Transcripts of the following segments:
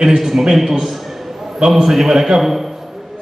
En estos momentos vamos a llevar a cabo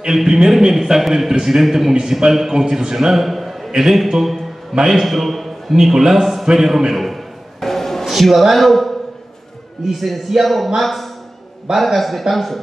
el primer mensaje del presidente municipal constitucional electo, maestro Nicolás Feria Romero. Ciudadano, licenciado Max Vargas Betanzo,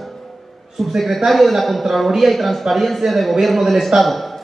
subsecretario de la Contraloría y Transparencia de Gobierno del Estado,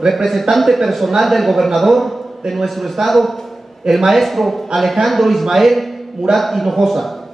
representante personal del gobernador de nuestro Estado, el maestro Alejandro Ismael Murat Hinojosa,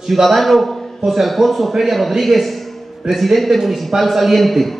ciudadano José Alfonso Feria Rodríguez, presidente municipal saliente,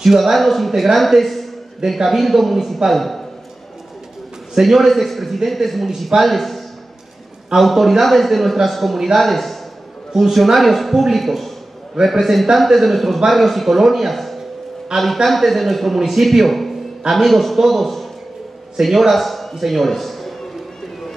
ciudadanos integrantes del Cabildo Municipal, señores expresidentes municipales, autoridades de nuestras comunidades, funcionarios públicos, representantes de nuestros barrios y colonias, habitantes de nuestro municipio, amigos todos, señoras y señores.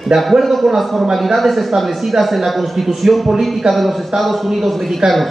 De acuerdo con las formalidades establecidas en la Constitución Política de los Estados Unidos Mexicanos,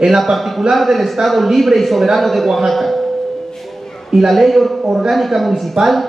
en la particular del Estado Libre y Soberano de Oaxaca, y la Ley Orgánica Municipal,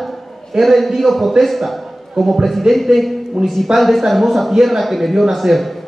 he rendido protesta como presidente municipal de esta hermosa tierra que me vio nacer.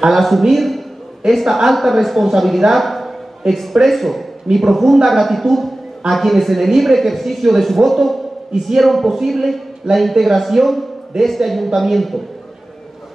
Al asumir esta alta responsabilidad, expreso mi profunda gratitud a quienes en el libre ejercicio de su voto hicieron posible la integración de este ayuntamiento.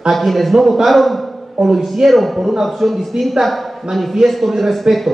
A quienes no votaron o lo hicieron por una opción distinta, manifiesto mi respeto.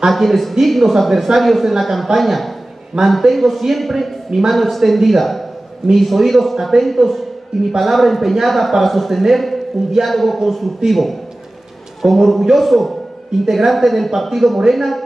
A quienes dignos adversarios en la campaña, mantengo siempre mi mano extendida, mis oídos atentos y mi palabra empeñada para sostener un diálogo constructivo. Como orgulloso integrante del Partido Morena,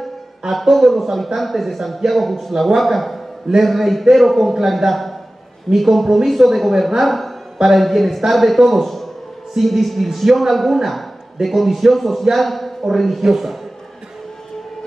a todos los habitantes de Santiago Juxlahuaca les reitero con claridad mi compromiso de gobernar para el bienestar de todos, sin distinción alguna de condición social o religiosa.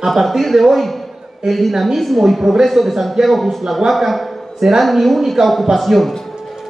A partir de hoy, el dinamismo y progreso de Santiago Juxlahuaca serán mi única ocupación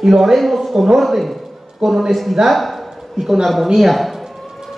y lo haremos con orden, con honestidad y con armonía.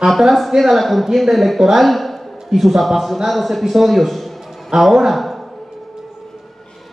Atrás queda la contienda electoral y sus apasionados episodios. Ahora,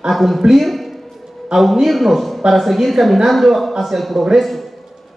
a cumplir, a unirnos para seguir caminando hacia el progreso.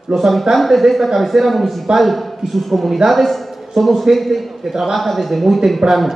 Los habitantes de esta cabecera municipal y sus comunidades somos gente que trabaja desde muy temprano.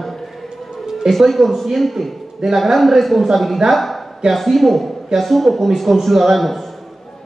Estoy consciente de la gran responsabilidad que asumo, que asumo con mis conciudadanos,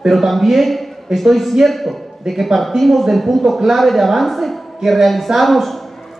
pero también estoy cierto de que partimos del punto clave de avance que realizamos,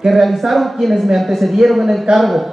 que realizaron quienes me antecedieron en el cargo.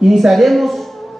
Iniciaremos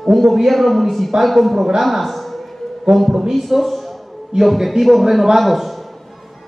un gobierno municipal con programas, compromisos y objetivos renovados,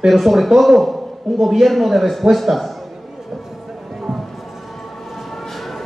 pero sobre todo un gobierno de respuestas.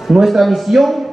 Nuestra misión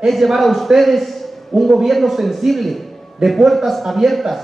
es llevar a ustedes un gobierno sensible, de puertas abiertas,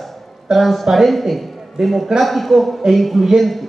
transparente, democrático e incluyente.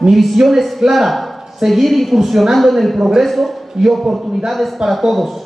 Mi visión es clara, seguir incursionando en el progreso y oportunidades para todos.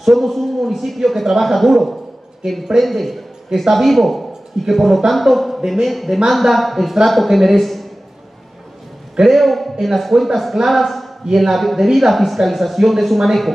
Somos un municipio que trabaja duro, que emprende, que está vivo y que por lo tanto demanda el trato que merece. Creo en las cuentas claras y en la debida fiscalización de su manejo.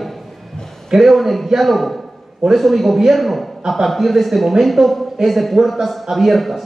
Creo en el diálogo. Por eso mi gobierno, a partir de este momento, es de puertas abiertas.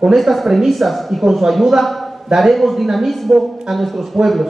Con estas premisas y con su ayuda, daremos dinamismo a nuestros pueblos.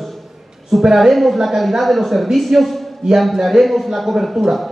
Superaremos la calidad de los servicios y ampliaremos la cobertura.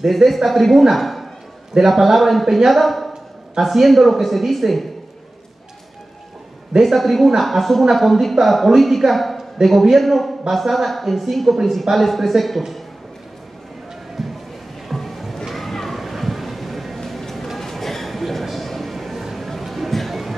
Desde esta tribuna de la palabra empeñada, haciendo lo que se dice, de esta tribuna asumo una conducta política de gobierno basada en cinco principales preceptos.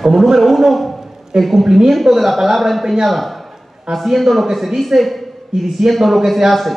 Como número uno, el cumplimiento de la palabra empeñada, haciendo lo que se dice y diciendo lo que se hace.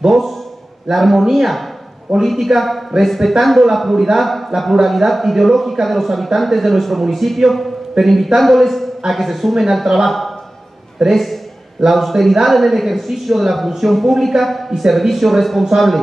Dos, la armonía política, respetando la pluralidad, la pluralidad ideológica de los habitantes de nuestro municipio, pero invitándoles a que se sumen al trabajo. Tres, la austeridad en el ejercicio de la función pública y servicio responsable.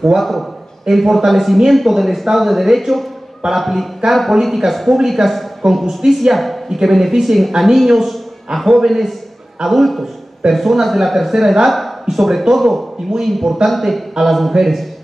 Cuatro, el fortalecimiento del Estado de Derecho para aplicar políticas públicas con justicia y que beneficien a niños, a jóvenes, adultos, personas de la tercera edad y sobre todo, y muy importante, a las mujeres.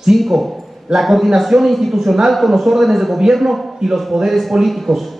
5. la coordinación institucional con los órdenes de gobierno y los poderes políticos.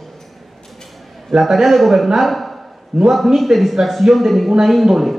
La tarea de gobernar no admite distracción de ninguna índole.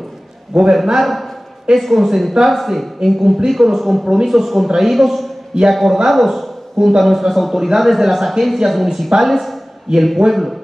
Gobernar es concentrarse en cumplir con los compromisos contraídos y acordados junto a nuestras autoridades de las agencias municipales y el pueblo,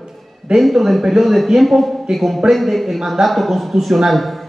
dentro del periodo de tiempo que comprende el mandato constitucional.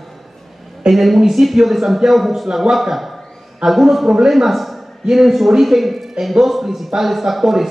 En el municipio de Santiago Buxlahuaca, algunos problemas tienen su origen en dos principales factores.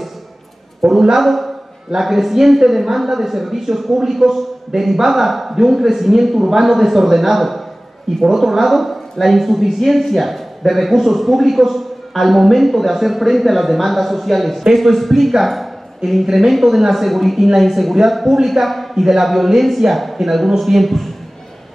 Por un lado, la creciente demanda de servicios públicos derivada de un crecimiento urbano desordenado y por otro lado, la insuficiencia de recursos públicos al momento de hacer frente a las demandas sociales. Esto explica el incremento de la, la inseguridad pública y de la violencia en algunos tiempos,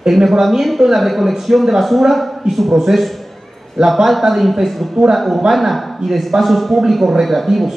el mejoramiento en la recolección de basura y su proceso, la falta de infraestructura urbana y de espacios públicos recreativos,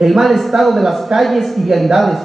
el mal estado de las calles y vialidades,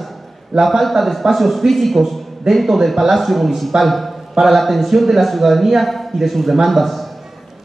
la falta de espacios físicos dentro del Palacio Municipal para la atención de la ciudadanía y de sus demandas.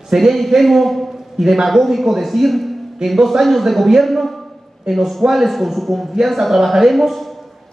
Sería ingenuo y demagógico decir que en dos años de gobierno, en los cuales con su confianza trabajaremos,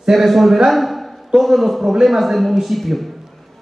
se resolverán todos los problemas del municipio.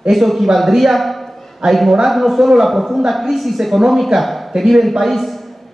Eso equivaldría a ignorar no solo la profunda crisis económica que vive el país,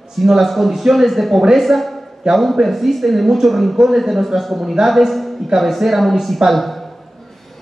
sino las condiciones de pobreza que aún persisten en muchos rincones de nuestras comunidades y cabecera municipal.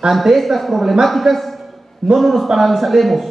Ante estas problemáticas, no nos paralizaremos,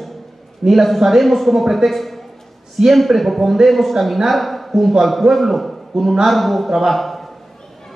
ni las usaremos como pretexto. Siempre propondremos caminar junto al pueblo con un arduo trabajo.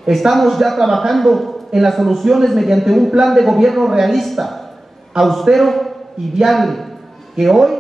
Estamos ya trabajando en las soluciones mediante un plan de gobierno realista, austero y viable, que hoy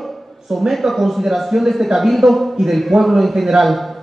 someto a consideración de este cabildo y del pueblo en general.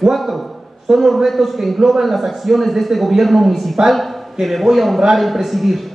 Cuatro, son los retos que engloban las acciones de este gobierno municipal que me voy a honrar en presidir.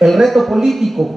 El reto político,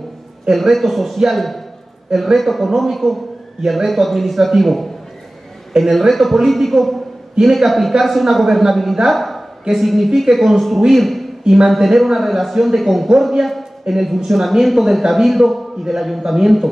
el reto social, el reto económico y el reto administrativo. En el reto político tiene que aplicarse una gobernabilidad que signifique construir y mantener una relación de concordia en el funcionamiento del cabildo y del ayuntamiento.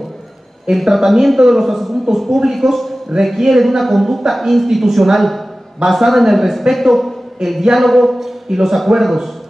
El tratamiento de los asuntos públicos requiere de una conducta institucional basada en el respeto, el diálogo y los acuerdos.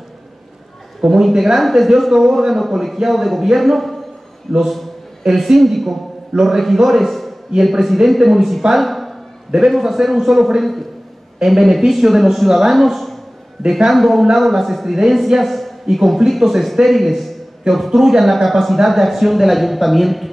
Como integrantes de otro órgano colegiado de gobierno, el síndico, los regidores y el presidente municipal debemos hacer un solo frente en beneficio de los ciudadanos, dejando a un lado las estridencias y conflictos estériles que obstruyan la capacidad de acción del ayuntamiento.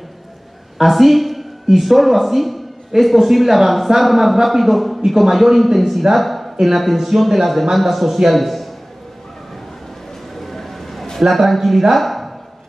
Así, y solo así, es posible avanzar más rápido y con mayor intensidad en la atención de las demandas sociales. La tranquilidad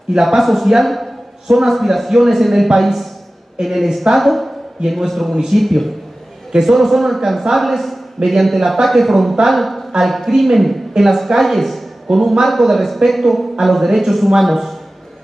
y la paz social son aspiraciones en el país, en el Estado y en nuestro municipio, que solo son alcanzables mediante el ataque frontal al crimen en las calles con un marco de respeto a los derechos humanos.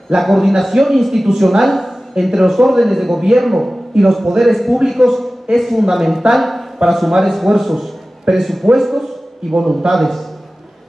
La coordinación institucional entre los órdenes de gobierno y los poderes públicos es fundamental para sumar esfuerzos, presupuestos y voluntades.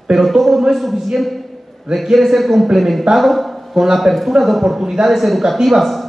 Pero todo no es suficiente, requiere ser complementado con la apertura de oportunidades educativas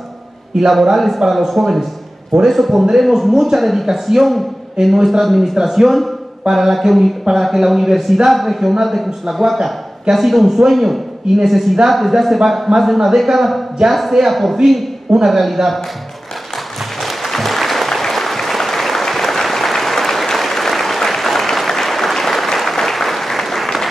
y laborales para los jóvenes. Por eso pondremos mucha dedicación en nuestra administración para, la que, para que la Universidad Regional de Cuslahuaca, que ha sido un sueño y necesidad desde hace más de una década, ya sea por fin una realidad.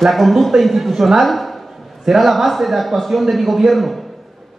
La conducta institucional será la base de actuación de mi gobierno,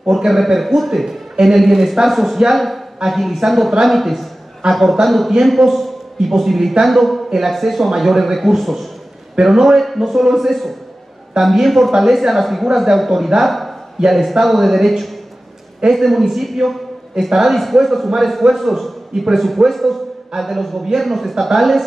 porque repercute en el bienestar social, agilizando trámites, acortando tiempos y posibilitando el acceso a mayores recursos. Pero no, no solo es eso, también fortalece a las figuras de autoridad y al Estado de Derecho. Este municipio estará dispuesto a sumar esfuerzos y presupuestos al de los gobiernos estatales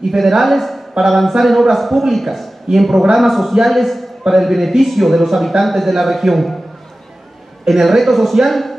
y federales para avanzar en obras públicas y en programas sociales para el beneficio de los habitantes de la región. En el reto social,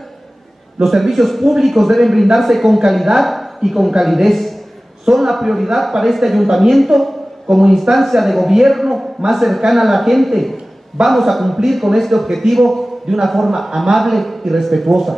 los servicios públicos deben brindarse con calidad y con calidez. Son la prioridad para este ayuntamiento como instancia de gobierno más cercana a la gente. Vamos a cumplir con este objetivo de una forma amable y respetuosa.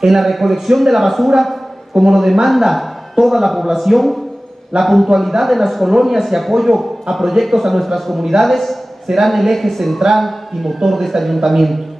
En la recolección de la basura, como lo demanda toda la población, la puntualidad de las colonias y apoyo a proyectos a nuestras comunidades serán el eje central y motor de este ayuntamiento.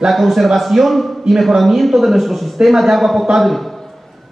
La conservación y mejoramiento de nuestro sistema de agua potable,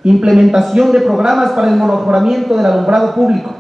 implementación de programas para el mejoramiento del alumbrado público,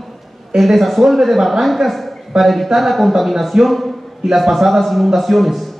el desasolve de barrancas para evitar la contaminación y las pasadas inundaciones.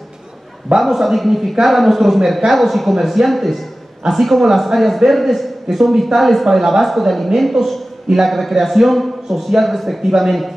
Vamos a dignificar a nuestros mercados y comerciantes, así como las áreas verdes que son vitales para el abasto de alimentos y la recreación social respectivamente.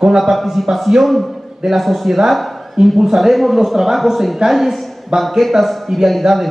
Con la participación de la sociedad impulsaremos los trabajos en calles, banquetas y vialidades.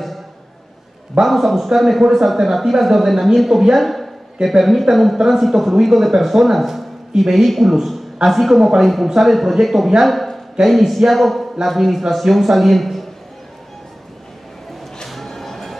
Vamos a buscar mejores alternativas de ordenamiento vial que permitan un tránsito fluido de personas y vehículos, así como para impulsar el proyecto vial que ha iniciado la administración saliente.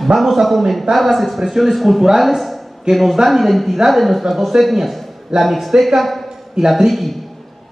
Vamos a fomentar las expresiones culturales que nos dan identidad de nuestras dos etnias, la mixteca y la triqui,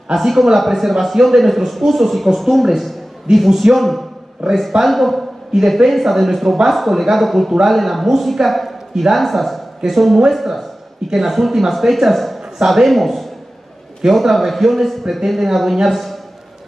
así como la preservación de nuestros usos y costumbres, difusión, respaldo y defensa de nuestro vasto legado cultural en la música y danzas que son nuestras y que en las últimas fechas sabemos que otras regiones pretenden adueñarse.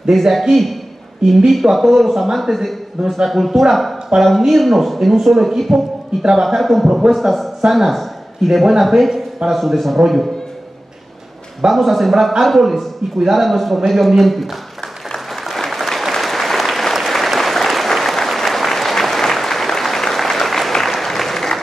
Desde aquí invito a todos los amantes de nuestra cultura para unirnos en un solo equipo y trabajar con propuestas sanas y de buena fe para su desarrollo. Vamos a sembrar árboles y cuidar a nuestro medio ambiente.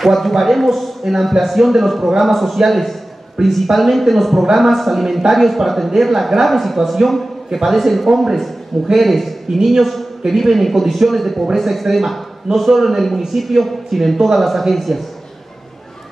Coadyuvaremos en la ampliación de los programas sociales, principalmente en los programas alimentarios para atender la grave situación que padecen hombres, mujeres y niños que viven en condiciones de pobreza extrema, no solo en el municipio, sino en todas las agencias.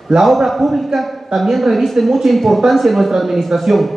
La obra pública también reviste mucha importancia en nuestra administración.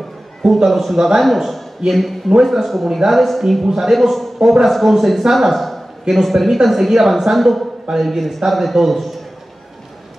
Junto a los ciudadanos y en nuestras comunidades impulsaremos obras consensadas que nos permitan seguir avanzando para el bienestar de todos.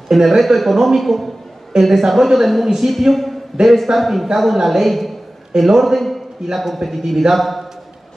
En el reto económico, el desarrollo del municipio debe estar fincado en la ley, el orden y la competitividad.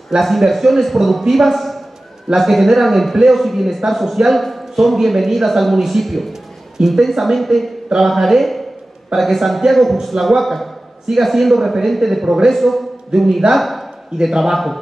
Las inversiones productivas, las que generan empleos y bienestar social, son bienvenidas al municipio Intensamente trabajaré para que Santiago Juxlahuaca siga siendo referente de progreso, de unidad y de trabajo.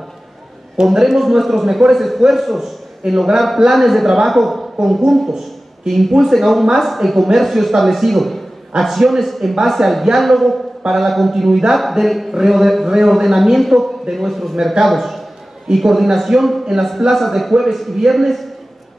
Pondremos nuestros mejores esfuerzos en lograr planes de trabajo conjuntos que impulsen aún más el comercio establecido, acciones en base al diálogo para la continuidad del reordenamiento de nuestros mercados y coordinación en las plazas de jueves y viernes.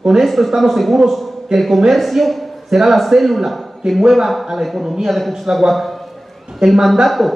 Con esto estamos seguros que el comercio será la célula que mueva a la economía de Tuxtlahuaca. El mandato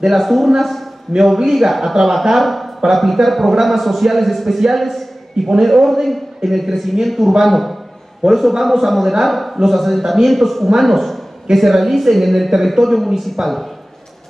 de las urnas me obliga a trabajar para aplicar programas sociales especiales y poner orden en el crecimiento urbano. Por eso vamos a moderar los asentamientos humanos que se realicen en el territorio municipal,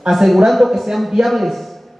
asegurando que sean viables,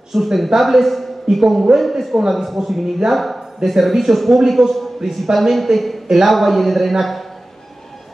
sustentables y congruentes con la disponibilidad de servicios públicos, principalmente el agua y el drenaje.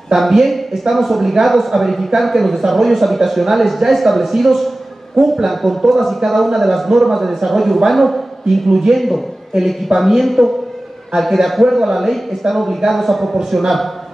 También estamos obligados a verificar que los desarrollos habitacionales ya establecidos cumplan con todas y cada una de las normas de desarrollo urbano, incluyendo el equipamiento al que de acuerdo a la ley están obligados a proporcionar.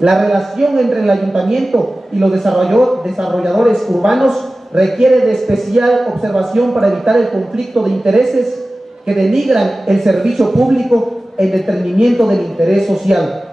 La relación entre el ayuntamiento y los desarrolladores urbanos requiere de especial observación para evitar el conflicto de intereses que denigran el servicio público en detenimiento del interés social.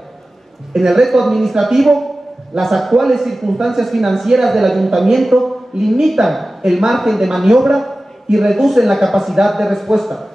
En el reto administrativo, las actuales circunstancias financieras del ayuntamiento limitan el margen de maniobra y reducen la capacidad de respuesta.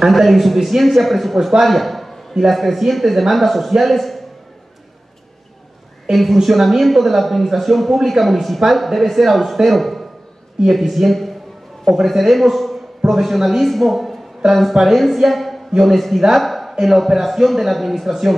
Ante la insuficiencia presupuestaria y las crecientes demandas sociales, el funcionamiento de la administración pública municipal debe ser austero y eficiente. Ofreceremos profesionalismo, transparencia y honestidad en la operación de la administración.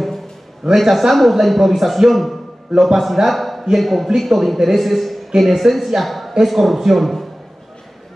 Rechazamos la improvisación, la opacidad y el conflicto de intereses que en esencia es corrupción.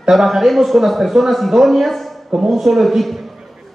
Trabajaremos con las personas idóneas como un solo equipo,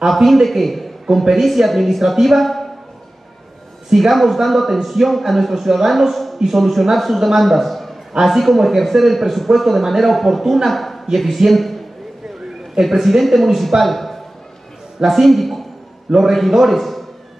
a fin de que, con pericia administrativa, sigamos dando atención a nuestros ciudadanos y solucionar sus demandas, así como ejercer el presupuesto de manera oportuna y eficiente el presidente municipal, la síndico los regidores,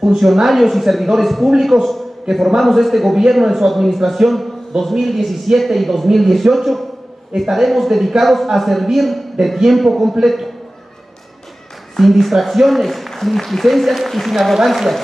funcionarios y servidores públicos que formamos este gobierno en su administración 2017 y 2018, estaremos dedicados a servir de tiempo completo, sin distracciones, sin displicencias y sin arrogancias.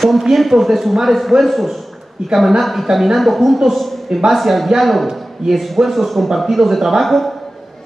Son tiempos de sumar esfuerzos y, y caminando juntos en base al diálogo y esfuerzos compartidos de trabajo,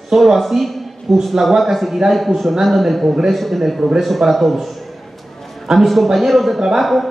solo así Cuslahuaca seguirá incursionando en el progreso, en el progreso para todos. A mis compañeros de trabajo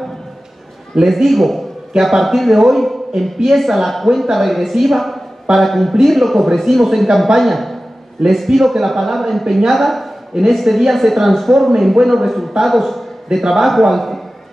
les digo que a partir de hoy empieza la cuenta regresiva para cumplir lo que ofrecimos en campaña. Les pido que la palabra empeñada en este día se transforme en buenos resultados de trabajo,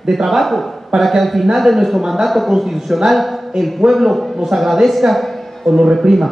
de trabajo para que al final de nuestro mandato constitucional el pueblo nos agradezca o nos reprima.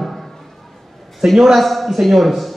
Señoras y señores,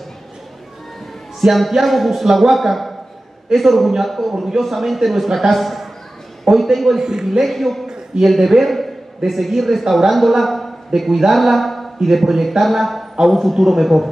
Santiago Buslahuaca es orgullosamente nuestra casa. Hoy tengo el privilegio y el deber de seguir restaurándola, de cuidarla y de proyectarla a un futuro mejor.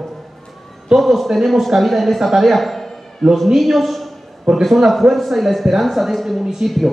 Todos tenemos cabida en esta tarea. Los niños, porque son la fuerza y la esperanza de este municipio.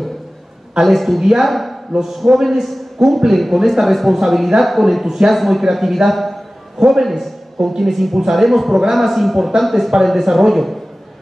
Al estudiar, los jóvenes cumplen con esta responsabilidad con entusiasmo y creatividad. Jóvenes con quienes impulsaremos programas importantes para el desarrollo.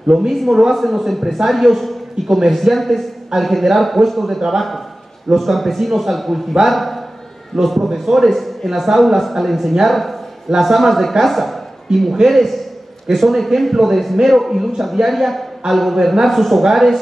Lo mismo lo hacen los empresarios y comerciantes al generar puestos de trabajo, los campesinos al cultivar, los profesores en las aulas al enseñar, las amas de casa y mujeres que son ejemplo de esmero y lucha diaria al gobernar sus hogares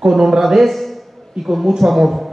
con honradez y con mucho amor.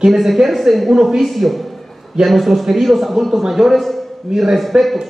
Quienes ejercen un oficio y a nuestros queridos adultos mayores mis respetos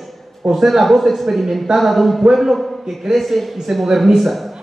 por ser la voz experimentada de un pueblo que crece y se moderniza.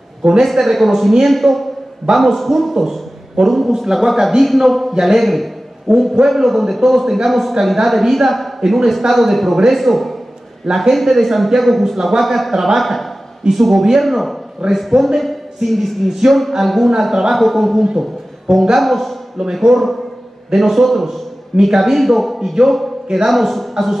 Con este reconocimiento vamos juntos por un Buslahuaca digno y alegre, un pueblo donde todos tengamos calidad de vida en un estado de progreso. La gente de Santiago Buslahuaca trabaja y su gobierno responde sin distinción alguna al trabajo conjunto. Pongamos lo mejor de nosotros, mi cabildo y yo quedamos a sus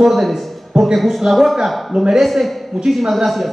órdenes, porque Huaca lo merece. Muchísimas gracias.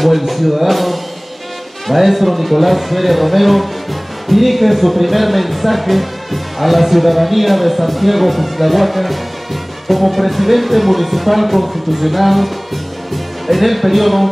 Como el ciudadano maestro Nicolás Pérez Romero dirige su primer mensaje a la ciudadanía de Santiago Cuscahuaca como presidente municipal constitucional en el periodo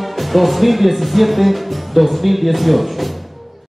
2017-2018.